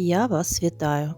Я вас вітаю!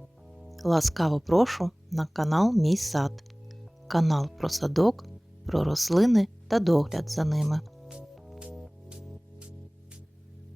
Ласкаво прошу на канал Мій сад. Канал про садок, про рослини та догляд за ними.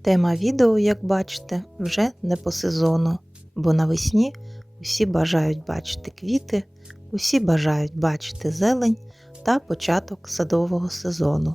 Тема відео, як бачите, вже не по сезону, бо навесні усі бажають бачити квіти, усі бажають бачити зелень та початок садового сезону.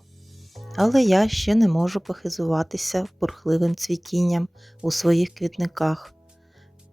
Але я ще не можу похизуватися бурхливим цвітінням у своїх квітниках.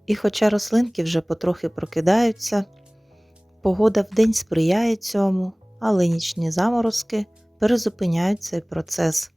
І хоча рослинки вже потрохи прокидаються, погода вдень сприяє цьому, але нічні заморозки перезупиняють цей процес.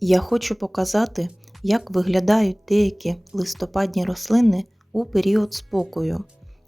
Я хочу показати, як виглядають деякі листопадні рослини у період спокою.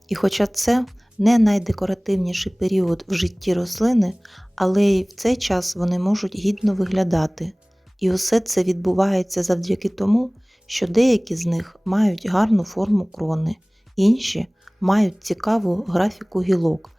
І хоча це не найдекоративніший період в житті рослини, але й в цей час вони можуть гідно виглядати. І усе це відбувається завдяки тому, що деякі з них мають гарну форму крони, інші мають цікаву графіку гілок,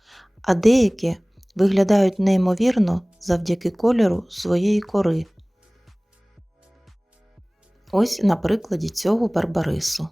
а деякі виглядають неймовірно завдяки кольору своєї кори. Ось на прикладі цього барбарису.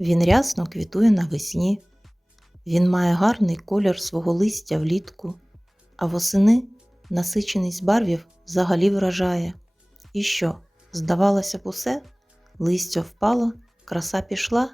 Він рясно квітує навесні. Він має гарний колір свого листя влітку, а восени насиченість барвів взагалі вражає. І що, здавалося б, усе? Листя впало, краса пішла?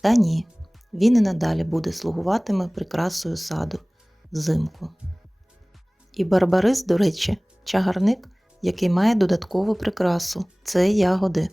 Та ні, він і надалі буде слугуватиме прикрасою саду взимку. І барбарис, до речі, чагарник, який має додаткову прикрасу це ягоди.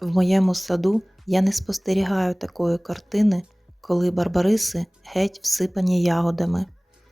В моєму саду я не спостерігаю такої картини, коли барбариси геть всипані ягодами.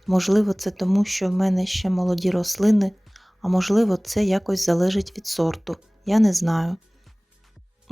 Можливо, це тому, що в мене ще молоді рослини, а можливо, це якось залежить від сорту. Я не знаю.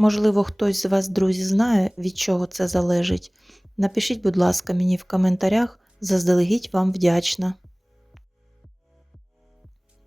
Можливо, хтось з вас, друзі, знає, від чого це залежить. Напишіть, будь ласка, мені в коментарях, заздалегідь вам вдячна.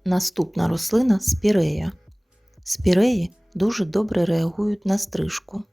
Наступна рослина спірея. Спіреї дуже добре реагують на стрижку.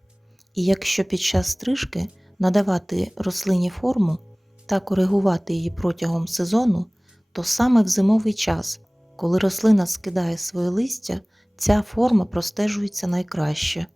І якщо під час стрижки надавати рослині форму та коригувати її протягом сезону, то саме в зимовий час, коли рослина скидає своє листя, ця форма простежується найкраще.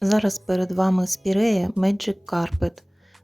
Зараз перед вами спірея Magic Carpet.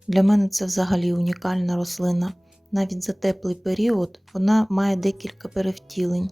Для мене це взагалі унікальна рослина. Навіть за теплий період вона має декілька перевтілень.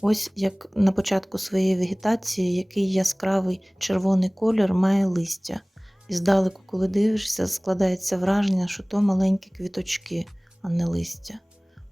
Ось як на початку своєї вегетації, який яскравий червоний колір має листя. І здалеку, коли дивишся, складається враження, що то маленькі квіточки, а не листя.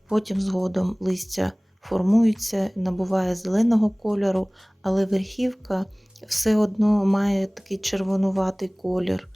Потім згодом листя формується, набуває зеленого кольору, але верхівка все одно має такий червонуватий колір,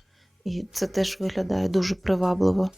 і це теж виглядає дуже привабливо.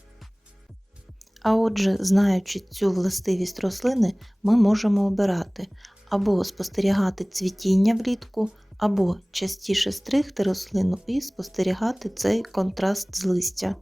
А отже, знаючи цю властивість рослини, ми можемо обирати або спостерігати цвітіння влітку, або частіше стригти рослину і спостерігати цей контраст з листя.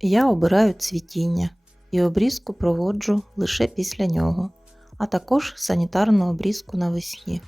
Я обираю цвітіння і обрізку проводжу лише після нього, а також санітарну обрізку навесні.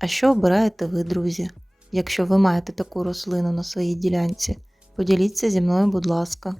А що обираєте ви, друзі? Якщо ви маєте таку рослину на своїй ділянці, поділіться зі мною, будь ласка.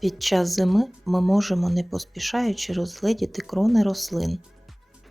Під час зими ми можемо не поспішаючи розгледіти крони рослин,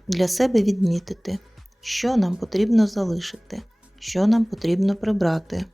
для себе відмітити, що нам потрібно залишити, що нам потрібно прибрати.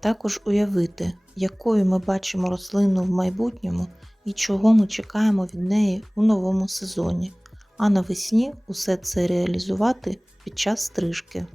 Також уявити, якою ми бачимо рослину в майбутньому і чого ми чекаємо від неї у новому сезоні а навесні усе це реалізувати під час стрижки.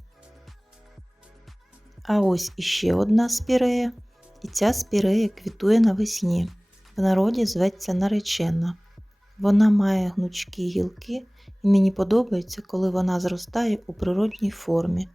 А ось іще одна спірея, і ця спірея квітує навесні. В народі зветься наречена. Вона має гнучкі гілки, і мені подобається, коли вона зростає у природній формі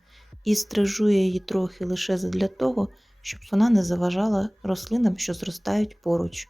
і стрижує її трохи лише для того, щоб вона не заважала рослинам, що зростають поруч.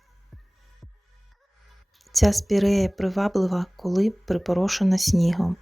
Ця спірея приваблива, коли припорошена снігом.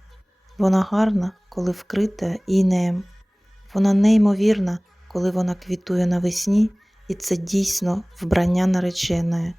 Вона гарна, коли вкрита інеєм. Вона неймовірна, коли вона квітує навесні, і це дійсно вбрання нареченої.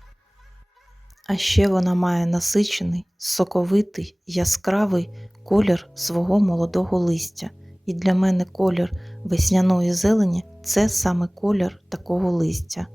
А ще вона має насичений, соковитий, яскравий колір свого молодого листя. І для мене колір весняної зелені це саме колір такого листя.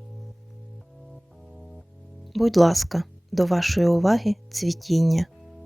Будь ласка, до вашої уваги цвітіння.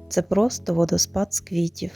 Це просто водоспад з квітів.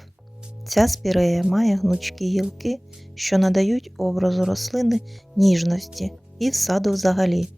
Ця спірея має гнучкі гілки, що надають образу рослини ніжності і саду взагалі.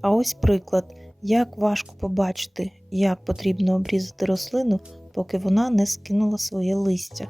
А ось приклад, як важко побачити, як потрібно обрізати рослину, поки вона не скинула своє листя.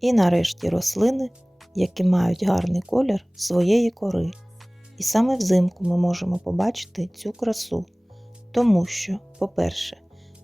І нарешті рослини, які мають гарний колір своєї кори. І саме взимку ми можемо побачити цю красу, тому що, по-перше,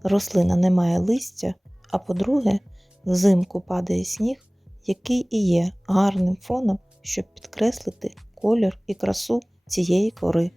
рослина не має листя, а по-друге, взимку падає сніг, який і є гарним фоном, щоб підкреслити колір і красу цієї кори.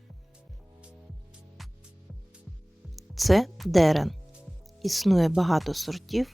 Це дерен. Існує багато сортів,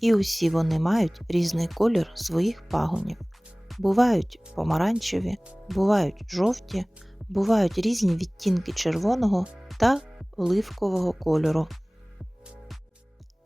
і усі вони мають різний колір своїх пагонів. Бувають помаранчеві, бувають жовті, бувають різні відтінки червоного та оливкового кольору.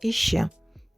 І ще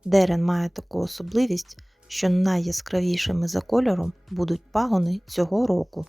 дерен має таку особливість, що найяскравішими за кольором будуть пагони цього року.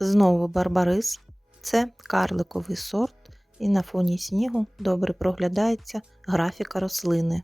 Знову барбарис це карликовий сорт, і на фоні снігу добре проглядається графіка рослини.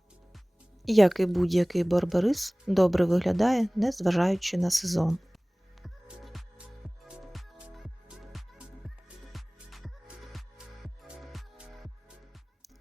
Як і будь-який барбарис, добре виглядає, незважаючи на сезон.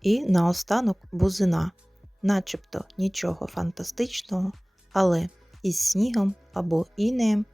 І наостанок бузина, начебто нічого фантастичного, але із снігом або інеєм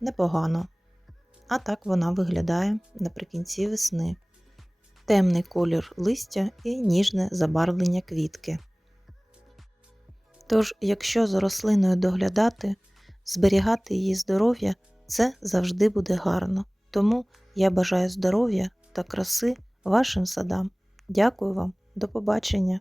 непогано. А так вона виглядає наприкінці весни. Темний колір листя і ніжне забарвлення квітки. Тож, якщо за рослиною доглядати, зберігати її здоров'я, це завжди буде гарно. Тому я бажаю здоров'я та краси вашим садам. Дякую вам, до побачення!